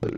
Who's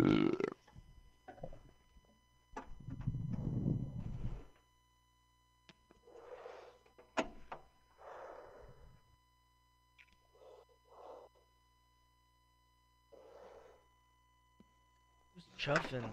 chuffing?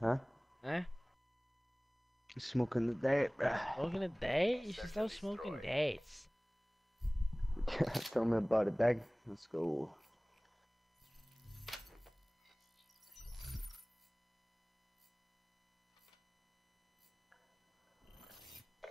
Huh? Eh? Smoking the date, bruh. Smoking a date? You should stop smoking dates. Tell me about it, Dag. Let's go.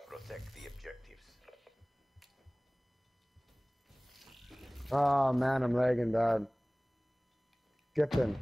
Protect the objectives. Oh man, I'm lagging bad. Skipping.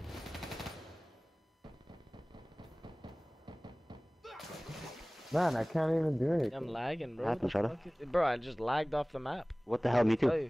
Man, I can't even do anything. I'm lagging, bro. Happened, What the Shada? fuck is- Bro, I just lagged off the map. What the hell? Me too.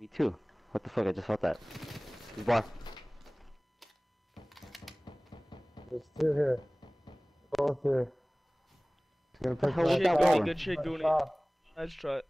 Me too. What the fuck? I just felt that. He's bar. There's two here. Both here. He's gonna push hell my was Shit, Goonie, good shit, Goonie. top Let's try it.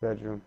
Bedroom.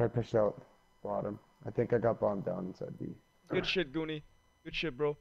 I pushed out bottom. I think I got bombed down inside B. Good shit, Goonie. Good shit, bro.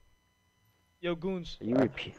Yo, goons. Are you repeat?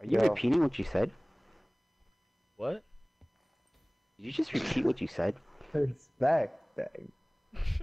Are you Yo. repeating what you said? What? Did you just repeat what you said? Respect, dang.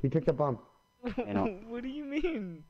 He kicked a bomb. What do you mean?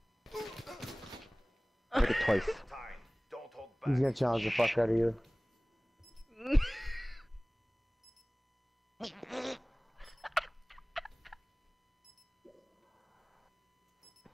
I heard it twice. Don't hold He's gonna challenge the fuck out of you.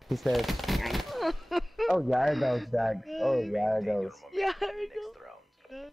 He said, "Oh yeah, it goes, Dag. Oh yeah, it Maintain your goes." momentum Yeah, for I the know.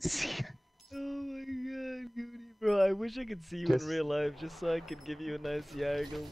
next round. Oh my god, Goody, bro. I wish I could see you Just- in real life just so I could give you a nice yaggle.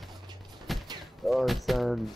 oh son,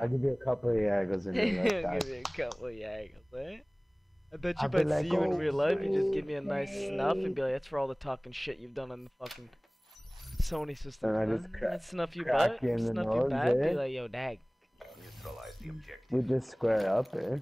I'll give you a couple of yaggles in your life, I'll give Dag. me a couple of yaggles, eh? I bet you I'll if I'd like, see you in "Oh, real life, you just give me a nice snuff and be like, that's for all the talking shit you've done on the fucking Sony system. And I just crack- snuff your crack butt, you in the snuff your nose, back, be eh? like, yo, dag. Neutralize the objective. We just square up, eh?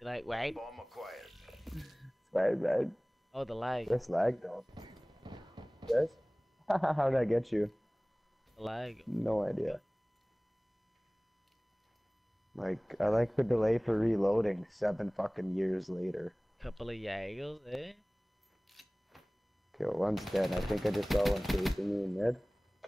Be like, wait. Bomb acquired. Right, right. Oh, the lag. This lag though. Yes? How did I get you? The lag. No idea. Like, I like the delay for reloading seven fucking years later. Couple of yaggles, eh? Okay, well, one's dead. I think I just saw one chasing me in mid.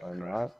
Or not.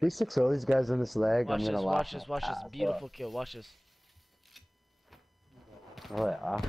Momentum These six all these guys on this leg, Watch I'm this, gonna watch laugh this, watch this. Beautiful kill, watch this. Oh yeah.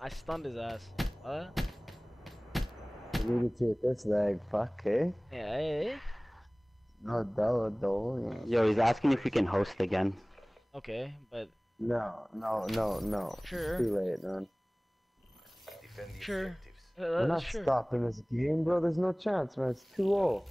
I stunned his ass. What? I needed to with this leg. Fuck, eh? Yeah, eh? No, duh, duh. Yo, he's asking if we can host again. Okay, but No, no, no, no. Sure. Too late, man. Defend the Sure. objectives. uh, We're not sure. stopping this game, bro. There's no chance, man. It's too old.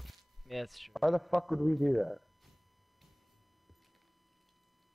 Yeah, it's true. Why the fuck would we do that?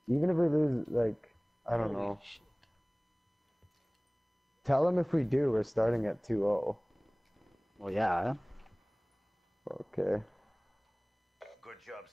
Even if we lose, like, I don't Holy know. shit. Tell them if we do, we're starting at 2-0. Well, yeah. Okay. Good job,